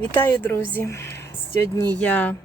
Вітаю, друзі! Сьогодні я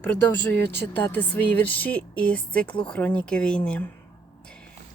продовжую читати свої вірші із циклу Хроніки війни.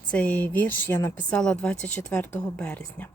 Цей вірш я написала 24 березня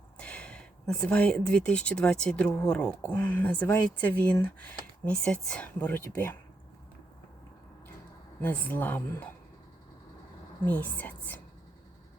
Називає 2022 року. Називається він Місяць боротьби. Незламно. Місяць.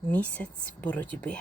Місяць боротьби.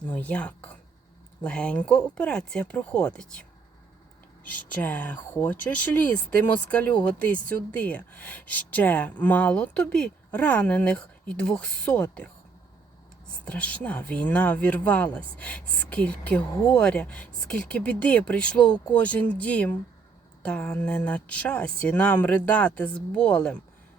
Ну як? Легенько операція проходить. Ще хочеш лізти, москалюго, ти сюди. Ще мало тобі ранених і двохсотих. Страшна війна вірвалась, скільки горя, скільки біди прийшло у кожен дім. Та не на часі нам ридати з болем.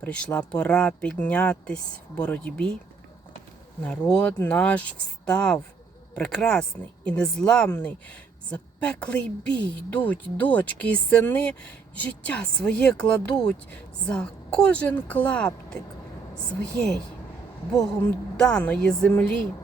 Прийшла пора піднятись в боротьбі. Народ наш встав, прекрасний і незламний. Запеклий бій йдуть дочки і сини, життя своє кладуть за кожен клаптик своєї Богом даної землі.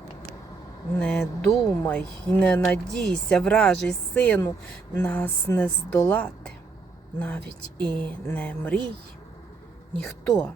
Не думай і не надійся, вражий сину, нас не здолати, навіть і не мрій. Ніхто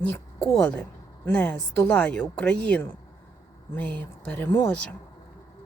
ніколи не здолає Україну. Ми переможемо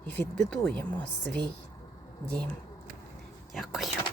і відбудуємо свій дім. Дякую.